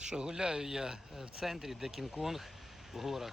Що гуляю я е, в центрі, де Кінг-Конг в горах.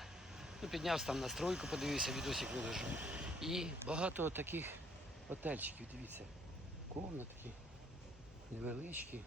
Ну, піднявся там на стройку, подивився, відосик виложу. І багато таких готельчиків, дивіться. Комнатки, невеличкі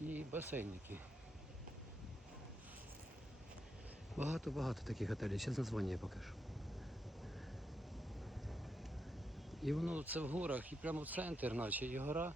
і басейники. Багато-багато таких готелів. Зараз названня я покажу. І воно це в горах, і прямо в центр, наче і гора,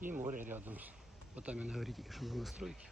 і море рядом. Отам я на горі тільки що на стройці.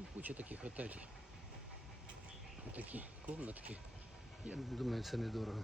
Ну, Куча таких готелів. Такі комнатки. Я думаю, це недорого.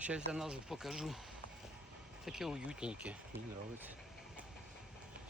Зараз я назву покажу. Таке уютненьке, мені подобається.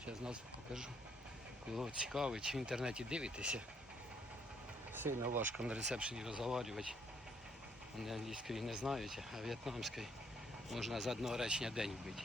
Зараз назву покажу. Кого цікавить, в інтернеті дивитеся. Сильно важко на ресепшені розговорювати. Вони англійської не знають, а в'єтнамської можна з одного речення день вбити.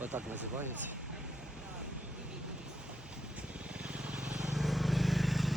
Отак називається.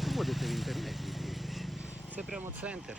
Вводите в інтернеті. Це прямо центр.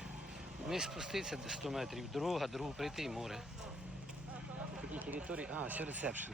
Не спуститися до 100 метрів, дорога, дорогу прийти і море. Такі території. А, все ресепшн.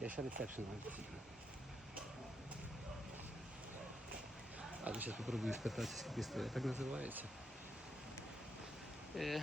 Я ще ресепшн навіть. А зараз попробую спитатися, скільки стоїть. Так називається. Е,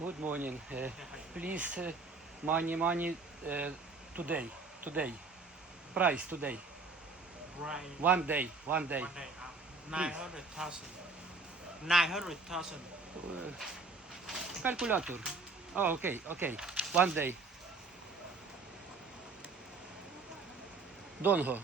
Good morning. Uh, please, uh, money, money uh, today. Today. Price today. Right. One day. One day. One day. Nine hundred thousand. Nine hundred thousand. Uh, calculator. Oh, okay, okay. One day. Dongo.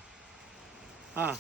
Ah,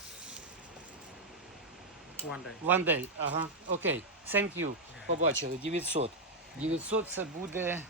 One day. one day. Ага. Окей. Thank you. Побачили. 900. 900 це буде, е,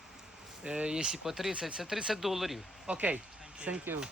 якщо по 30, це 30 доларів. Окей. Thank you.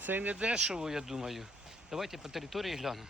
Це не дешево, я думаю. Давайте по території глянемо.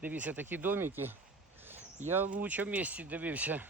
Дивіться, такі домики. Я в лучшому місці дивився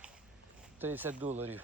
30 доларів.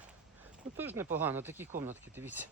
Ну теж непогано, такі комнатки, дивіться.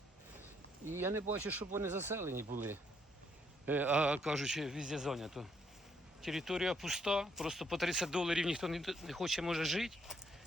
І я не бачу, щоб вони заселені були. Е, А кажучи, везде зайнято. Територія пуста, просто по 30 доларів ніхто не, не хоче може жити.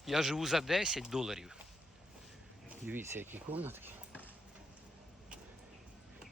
Я живу за 10 доларів. Дивіться, які комнатки.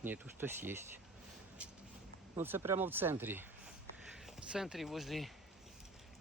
Ні, тут хтось є. Ну це прямо в центрі. В центрі возле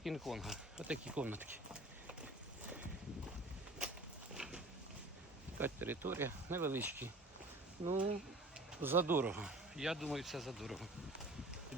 Кінг-Конга. Отакі комнатки. Така територія невеличкі. Ну, задорого. Я думаю, це задорого.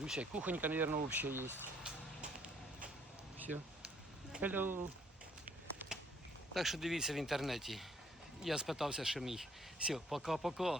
Люся, і кухонька, мабуть, взагалі є. Все. Hello. Так що дивіться в інтернеті. Я спитався, що міг. Все, пока-пока.